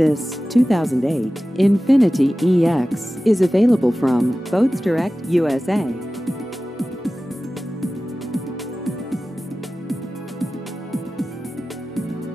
This 2008 Infiniti EX is available from Boats Direct USA.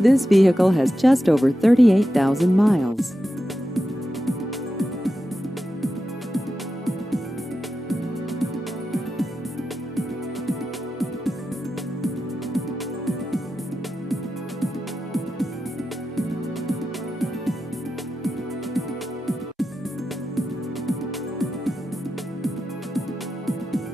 This vehicle has just over 38,000 miles.